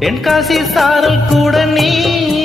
என் காசி சாரல் கூட நீ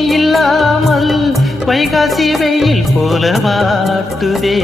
இல்லாமல் வைகாசி வெயில் போல வாட்டுதே.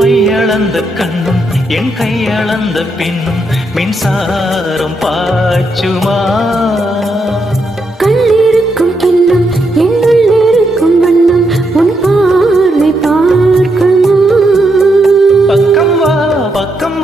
மையளந்த கண்ணும் என் கையளந்த பின்னும் மின்சாரம் பாய்ச்சுமா?